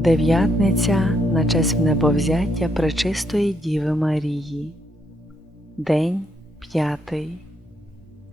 Дев'ятниця на честь внебовзяття Пречистої Діви Марії. День п'ятий.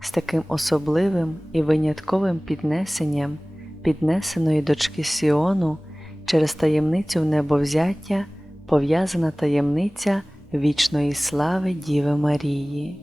З таким особливим і винятковим піднесенням піднесеної дочки Сіону через таємницю внебовзяття пов'язана таємниця вічної слави Діви Марії.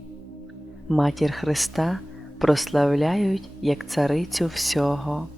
Матір Христа прославляють як царицю всього.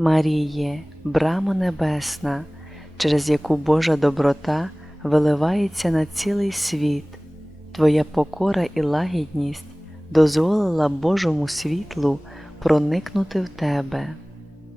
Маріє, брамо небесна, через яку Божа доброта виливається на цілий світ, Твоя покора і лагідність дозволила Божому світлу проникнути в Тебе.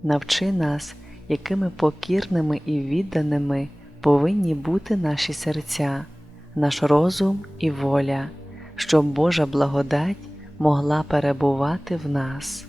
Навчи нас, якими покірними і відданими повинні бути наші серця, наш розум і воля, щоб Божа благодать могла перебувати в нас.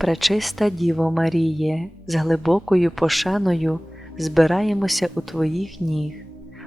Пречиста Діво Маріє, з глибокою пошаною збираємося у Твоїх ніг,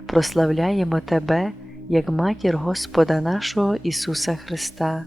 прославляємо Тебе як Матір Господа нашого Ісуса Христа,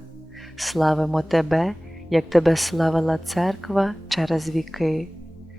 славимо Тебе, як Тебе славила Церква через віки,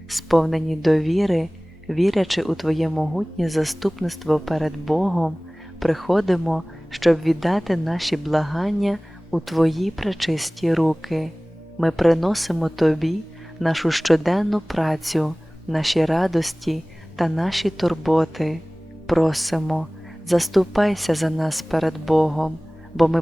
сповнені довіри, вірячи у Твоє могутнє заступництво перед Богом, приходимо, щоб віддати наші благання у Твої пречисті руки ми приносимо Тобі нашу щоденну працю, наші радості та наші турботи, просимо, заступайся за нас перед Богом, бо ми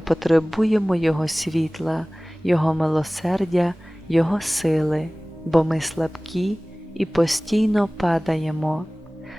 потребуємо Його світла, Його милосердя, Його сили, бо ми слабкі і постійно падаємо.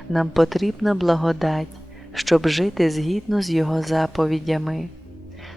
Нам потрібна благодать, щоб жити згідно з Його заповідями,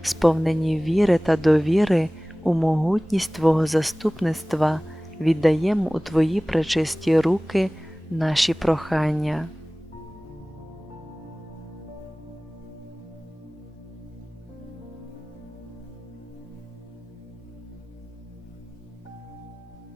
сповнені віри та довіри у могутність Твого заступництва віддаємо у Твої пречисті руки наші прохання.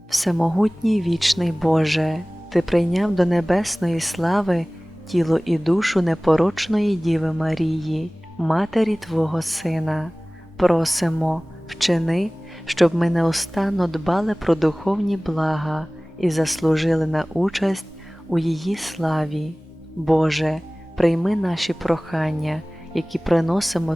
Всемогутній вічний Боже, Ти прийняв до небесної слави тіло і душу непорочної Діви Марії, Матері Твого Сина, просимо вчини, щоб ми неустанно дбали про духовні блага і заслужили на участь у її славі. Боже, прийми наші прохання, які приносимо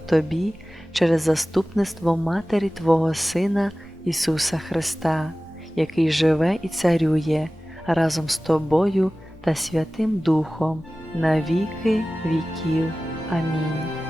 Тобі через заступництво Матері Твого Сина Ісуса Христа, який живе і царює разом з Тобою та Святим Духом на віки віків. Амінь.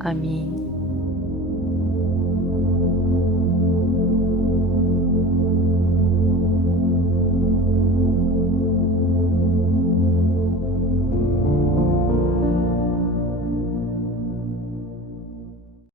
Амінь.